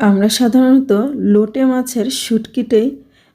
আমরা সাধারণত লোটে মাছের শুটকিটাই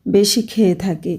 বেশি খেয়ে থাকি।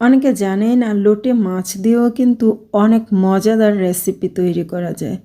অনেকে জানেই না, লোটে মাছ দিয়েও কিন্তু অনেক মজাদার রেসিপি তৈরি করা যায়।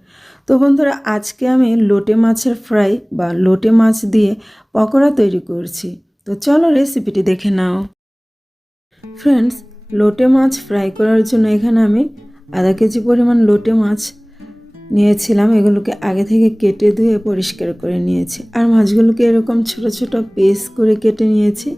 তো বন্ধুরা, আজকে আমি লোটে মাছের ফ্রাই বা লোটে মাছ দিয়ে পকোড়া তৈরি করছি। তো চলো রেসিপিটি দেখে নাও। ফ্রেন্ডস লোটে মাছ ফ্রাই করার জন্য এখানে আমি আধা কেজি পরিমাণ লোটে মাছ নিয়েছিলাম, এগুলোকে আগে থেকে কেটে ধুয়ে পরিষ্কার করে নিয়েছি। আর মাছগুলোকে এরকম ছোট ছোট পিস করে কেটে নিয়েছি।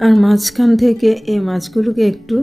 আর মাঝখান থেকে এই মাছগুলোকে একটু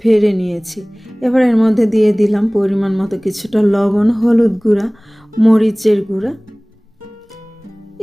ফেরে নিয়েছি। এবার এর মধ্যে দিয়ে দিলাম পরিমাণ মতো কিছুটা লবণ, হলুদ গুঁড়া, মরিচের গুঁড়া।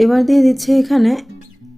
এবার দিয়ে দিচ্ছি এখানে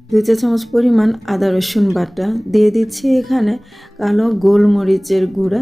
দুই চা চামচ পরিমাণ আদা রসুন বাটা। দিয়ে দিচ্ছি এখানে কালো গোলমরিচের গুঁড়া।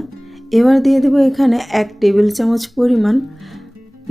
এবার দিয়ে দেবো এখানে এক টেবিল চামচ পরিমাণ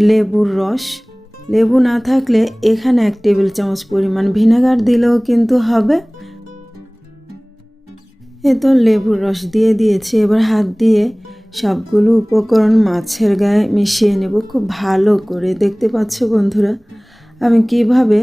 লেবুর রস। লেবু না থাকলে এখানে এক টেবিল চামচ পরিমাণ ভিনেগার দিলেও কিন্তু হবে। এ তো লেবুর রস দিয়ে দিয়েছি, এবার হাত দিয়ে সবগুলো উপকরণ মাছের গায়ে মিশিয়ে নেব, খুব ভালো করে। দেখতে পাচ্ছ বন্ধুরা, আমি কীভাবে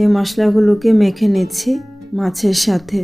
এই মশলাগুলোকে মেখে নিচ্ছি মাছের সাথে।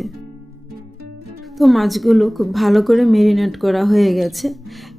তো মাছগুলো খুব ভালো করে মেরিনেট করা হয়ে গেছে।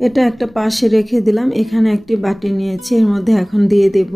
এটা একটা পাশে রেখে দিলাম, এখানে একটি বাটি নিয়েছি, এর মধ্যে এখন দিয়ে দেব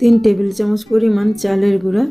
তিন টেবিল চামচ পরিমাণ চালের গুঁড়া,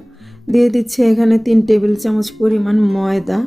দিয়ে দিচ্ছি এখানে তিন টেবিল চামচ পরিমাণ ময়দা,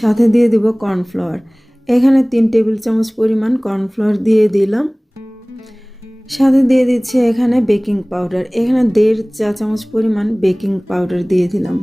সাথে দিয়ে দিব কর্নফ্লাওয়ার। এখানে তিন টেবিল চামচ পরিমাণ কর্নফ্লাওয়ার দিয়ে দিলাম, সাথে দিয়ে দিচ্ছি এখানে বেকিং পাউডার। এখানে দেড় চা চামচ পরিমাণ বেকিং পাউডার দিয়ে দিলাম।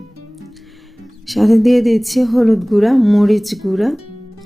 সাথে দিয়ে দিচ্ছি হলুদ গুঁড়া, মরিচ গুঁড়া।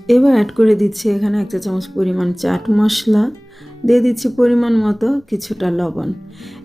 এবার অ্যাড করে দিচ্ছি এখানে এক চা চামচ পরিমাণ চাট মশলা। দিয়ে দিচ্ছি পরিমাণ মতো কিছুটা লবণ।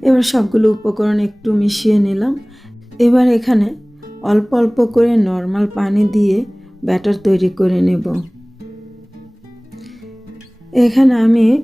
এবার সবগুলো উপকরণ একটু মিশিয়ে নিলাম। এবার এখানে অল্প অল্প করে নর্মাল পানি দিয়ে ব্যাটার তৈরি করে নেব। এখানে আমি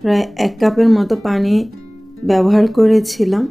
প্রায় এক কাপের মতো পানি ব্যবহার করেছিলাম।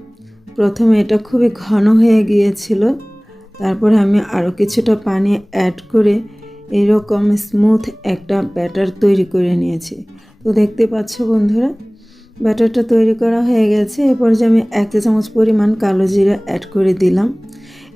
প্রথমে এটা খুবই ঘন হয়ে গিয়েছিল। তারপরে আমি আরও কিছুটা পানি অ্যাড করে এরকম স্মুথ একটা ব্যাটার তৈরি করে নিয়েছি। তো দেখতে পাচ্ছ বন্ধুরা, ব্যাটারটা তৈরি করা হয়ে গেছে। এরপর যে আমি এক চামচ পরিমাণ কালো জিরা অ্যাড করে দিলাম।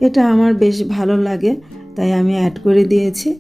এটা আমার বেশ ভালো লাগে, তাই আমি অ্যাড করে দিয়েছি।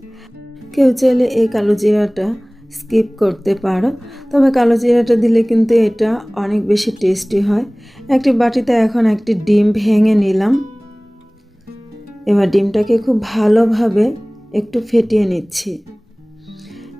কেউ চাইলে এই কালো জিরাটা স্কিপ করতে পারো। তবে কালো জিরাটা দিলে কিন্তু এটা অনেক বেশি টেস্টি হয়। একটি বাটিতে এখন একটি ডিম ভেঙে নিলাম। এবার ডিমটাকে খুব ভালোভাবে একটু ফেটিয়ে নিচ্ছি।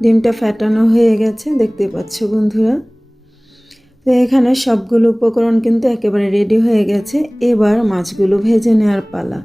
ডিমটা ফেটানো হয়ে গেছে, দেখতে পাচ্ছ বন্ধুরা? তো এখানে সবগুলো উপকরণ কিন্তু একেবারে রেডি হয়ে গেছে। এবার মাছগুলো ভেজে নেওয়ার পালা।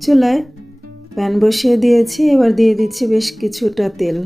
চুলায় প্যান বসিয়ে দিয়েছি, এবার দিয়ে দিচ্ছি বেশ কিছুটা তেল।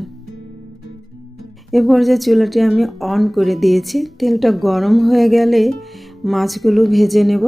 এরপর যে চুলাটি আমি অন করে দিয়েছি। তেলটা গরম হয়ে গেলে মাছগুলো ভেজে নেব।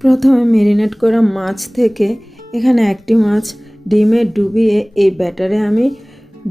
প্রথমে মেরিনেট করা মাছ থেকে এখানে একটি মাছ ডিমে ডুবিয়ে এই ব্যাটারে আমি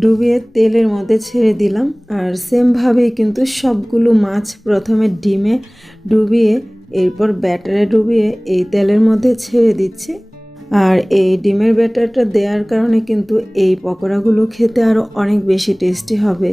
ডুবিয়ে তেলের মধ্যে ছেড়ে দিলাম। আর সেমভাবেই কিন্তু সবগুলো মাছ প্রথমে ডিমে ডুবিয়ে এরপর ব্যাটারে ডুবিয়ে এই তেলের মধ্যে ছেড়ে দিচ্ছি। আর এই ডিমের ব্যাটারটা দেওয়ার কারণে কিন্তু এই পকোড়াগুলো খেতে আরও অনেক বেশি টেস্টি হবে।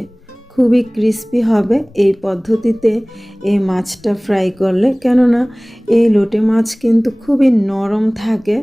খুবই ক্রিস্পি হবে এই পদ্ধতিতে এই মাছটা ফ্রাই করলে। কেননা এই লোটে মাছ কিন্তু খুবই নরম থাকে,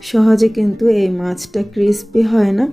সহজে কিন্তু এই মাছটা ক্রিস্পি হয় না।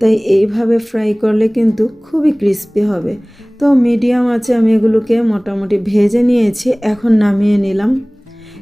তাই এইভাবে ফ্রাই করলে কিন্তু খুবই ক্রিস্পি হবে। তো মিডিয়াম আছে, আমি এগুলোকে মোটামুটি ভেজে নিয়েছি, এখন নামিয়ে নিলাম।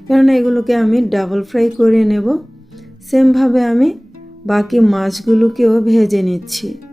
কেননা এগুলোকে আমি ডাবল ফ্রাই করে নেব। সেমভাবে আমি বাকি মাছগুলোকেও ভেজে নিচ্ছি।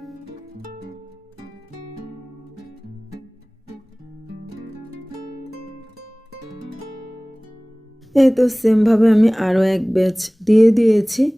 এই তো সেমভাবে আমি আরও এক ব্যাচ দিয়ে দিয়েছি।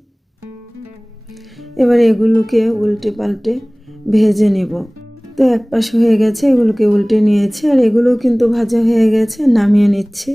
এবার এগুলোকে উল্টে পাল্টে ভেজে নেব। তো এক পাশ হয়ে গেছে, এগুলোকে উল্টে নিয়েছি আর এগুলোও কিন্তু ভাজা হয়ে গেছে, নামিয়ে নিচ্ছি।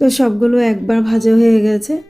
তো সবগুলো একবার ভাজা হয়ে গেছে।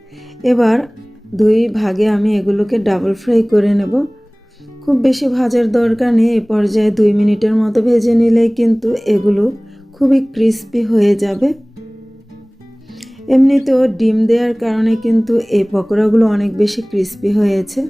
এবার দুই ভাগে আমি এগুলোকে ডাবল ফ্রাই করে নেব। খুব বেশি ভাজার দরকার নেই, এ পর্যায়ে দুই মিনিটের মতো ভেজে নিলেই কিন্তু এগুলো খুবই ক্রিস্পি হয়ে যাবে। এমনিতেও ডিম দেওয়ার কারণে কিন্তু এই পকোড়াগুলো অনেক বেশি ক্রিস্পি হয়েছে।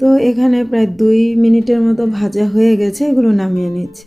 তো এখানে প্রায় দুই মিনিটের মতো ভাজা হয়ে গেছে, এগুলো নামিয়ে নিচ্ছি।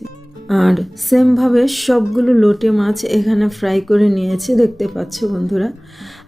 আর সেমভাবে সবগুলো লোটে মাছ এখানে ফ্রাই করে নিয়েছি, দেখতে পাচ্ছ বন্ধুরা?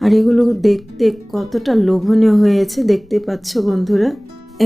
আর এগুলো দেখতে কতটা লোভনীয় হয়েছে, দেখতে পাচ্ছ বন্ধুরা?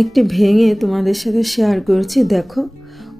একটি ভেঙে তোমাদের সাথে শেয়ার করছি, দেখো।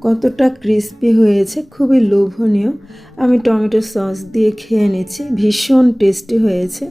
কতটা ক্রিস্পি হয়েছে খুবই লোভনীয়। আমি টমেটো সস দিয়ে খেয়ে নিচ্ছি, ভীষণ টেস্টি হয়েছে।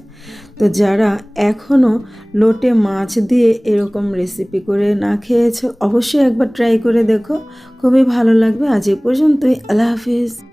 তো যারা এখনও লোটে মাছ দিয়ে এরকম রেসিপি করে না খেয়েছে, অবশ্যই একবার ট্রাই করে দেখো। খুবই ভালো লাগবে। আজ এ পর্যন্তই। আল্লাহ হাফিজ।